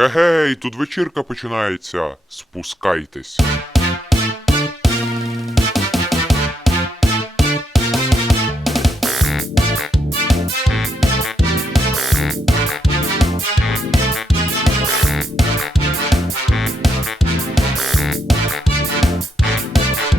Гей-гей, тут вечірка починається. Спускайтесь.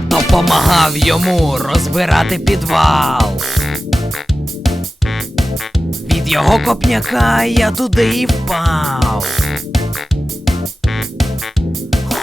Допомагав йому розбирати підвал. Від його копняка я туди і впав.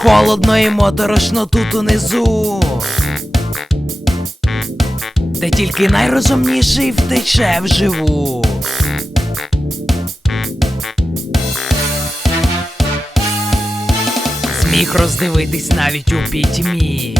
Холодно і моторошно тут унизу. Де тільки найрозумніший втече вживу. Зміг роздивитись навіть у пітьмі.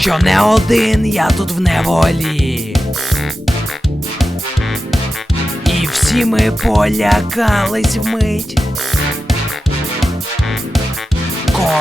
Що не один я тут в неволі. І всі ми полякались вмить.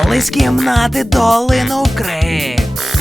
Коли з кімнати долинув крик.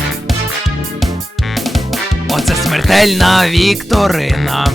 Оце смертельна Вікторина.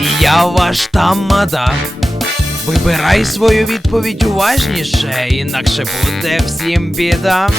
І я ваш тамада. Вибирай свою відповідь уважніше, інакше буде всім біда.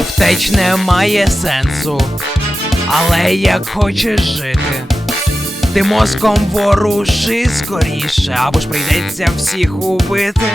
У втеч немає сенсу, але як хочеш жити, ти мозком воруши скоріше, або ж прийдеться всіх убити.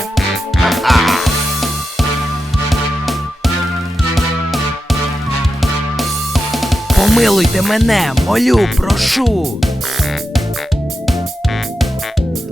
Помилуйте мене, молю, прошу.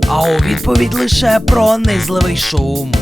А у відповідь лише пронизливий шум.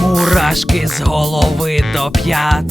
Мурашки з голови до п'ят.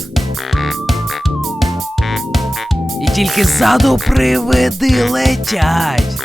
І тільки ззаду привиди летять.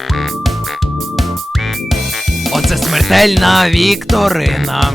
Оце смертельна Вікторина.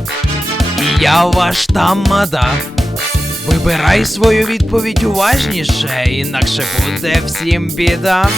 І я ваш тамада. Вибирай свою відповідь уважніше, інакше буде всім біда.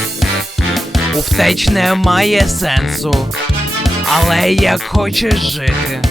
У втеч немає сенсу, але як хочеш жити,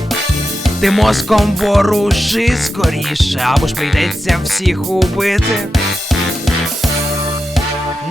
ти мозком воруши скоріше, або ж прийдеться всіх убити.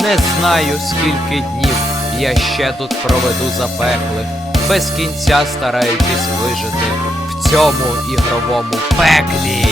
Не знаю, скільки днів я ще тут проведу запеклих, без кінця стараючись вижити в цьому ігровому Пеклі.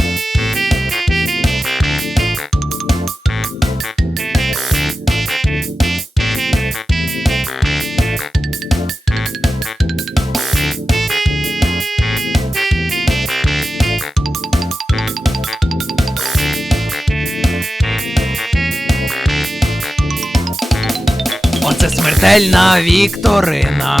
Оце смертельна Вікторина.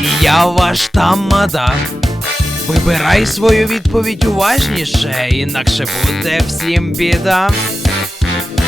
І я ваш тамада. Вибирай свою відповідь уважніше, інакше буде всім біда.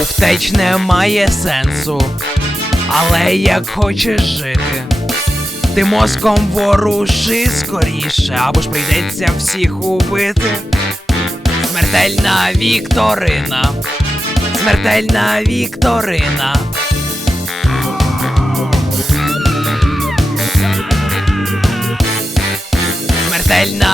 У втеч немає сенсу, але як хочеш жити, ти мозком воруши скоріше, або ж прийдеться всіх убити. Смертельна Вікторина. Смертельна Вікторина.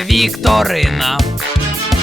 Вікторина.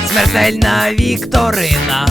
Смертельна Вікторина.